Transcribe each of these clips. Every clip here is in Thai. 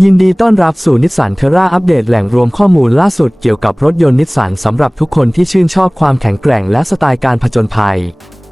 ยินดีต้อนรับสู่นิสสันเทราอัปเดตแหล่งรวมข้อมูลล่าสุดเกี่ยวกับรถยนต์นิสสันสำหรับทุกคนที่ชื่นชอบความแข็งแกร่งและสไตล์การผจญภัย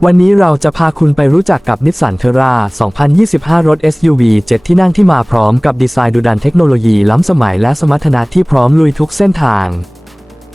วันนี้เราจะพาคุณไปรู้จักกับนิสสันเทรา2025 รถ SUV 7 ที่นั่งที่มาพร้อมกับดีไซน์ดูดันเทคโนโลยีล้ำสมัยและสมรรถนะที่พร้อมลุยทุกเส้นทาง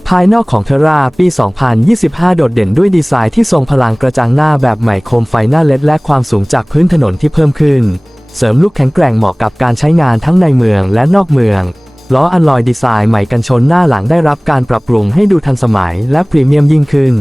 ภายนอกของเทราปี 2025 โดดเด่นด้วยดีไซน์ที่ทรงพลังกระจังหน้าแบบใหม่โคมไฟหน้าเล็ดและความสูงจากพื้นถนนที่เพิ่มขึ้น เสริมลุคแข็งแกร่งเหมาะกับการใช้งานทั้งในเมืองและนอกเมือง ล้ออันลอยดีไซน์ใหม่กันชนหน้าหลังได้รับการปรับปรุงให้ดูทันสมัยและพรีเมียมยิ่งขึ้น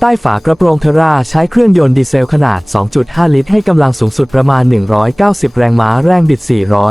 ใต้ฝากระโปรงเทราใช้เครื่องยนต์ดีเซลขนาด 2.5 ลิตร ให้กำลังสูงสุดประมาณ 190 แรงม้าแรงบิด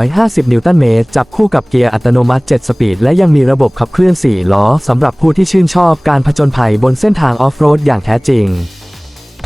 450 นิวตันเมตร จับคู่กับเกียร์อัตโนมัติ 7 สปีด และยังมีระบบขับเคลื่อน 4 ล้อสำหรับผู้ที่ชื่นชอบการผจญภัยบนเส้นทางออฟโรดอย่างแท้จริง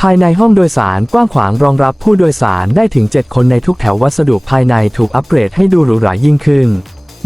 ภายในห้องโดยสารกว้างขวางรองรับผู้โดยสารได้ถึง 7 คนในทุกแถววัสดุภายในถูกอัปเกรดให้ดูหรูหรายิ่งขึ้น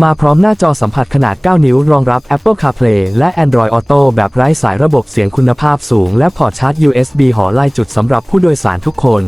มาพร้อมหน้าจอสัมผัสขนาด 9 นิ้วรองรับ Apple CarPlay และ Android Auto แบบไร้สายระบบเสียงคุณภาพสูง และพอร์ตชาร์จ USB หอไล่จุดสำหรับผู้โดยสารทุกคน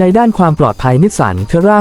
ในด้านความปลอดภัยนิสสันเทรา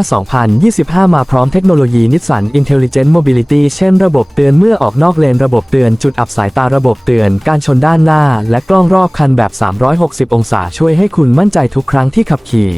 2025 มาพร้อมเทคโนโลยีนิสสัน Intelligent Mobility เช่นระบบเตือนเมื่อออกนอกเลนระบบเตือนจุดอับสายตาระบบเตือนการชนด้านหน้า และกล้องรอบคันแบบ 360 องศาช่วยให้คุณมั่นใจทุกครั้งที่ขับขี่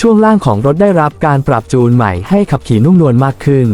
ช่วงล่างของรถได้รับการปรับจูนใหม่ให้ขับขี่นุ่มนวลมากขึ้น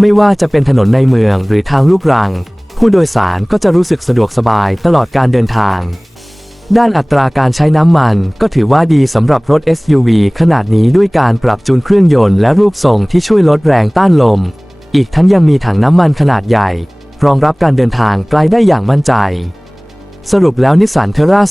ไม่ว่าจะเป็นถนนในเมืองหรือทางลูกรัง ผู้โดยสารก็จะรู้สึกสะดวกสบายตลอดการเดินทาง ด้านอัตราการใช้น้ำมันก็ถือว่าดีสำหรับรถ SUV ขนาดนี้ด้วยการปรับจูนเครื่องยนต์และรูปทรงที่ช่วยลดแรงต้านลม อีกทั้งยังมีถังน้ำมันขนาดใหญ่ รองรับการเดินทางไกลได้อย่างมั่นใจ สรุปแล้วนิสสันเทรา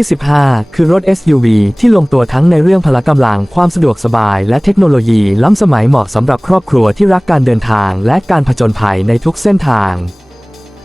2025 คือรถ SUV ที่ลงตัวทั้งในเรื่องพละกำลังความสะดวกสบาย และเทคโนโลยีล้ำสมัยเหมาะสำหรับครอบครัวที่รักการเดินทาง และการผจญภัยในทุกเส้นทาง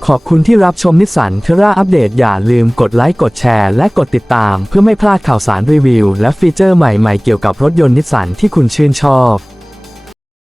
ขอบคุณที่รับชมนิสสันเทราอัปเดตอย่าลืมกดไลค์กดแชร์และกดติดตาม เพื่อไม่พลาดข่าวสารรีวิว และฟีเจอร์ใหม่ๆเกี่ยวกับรถยนต์นิสสันที่คุณชื่นชอบ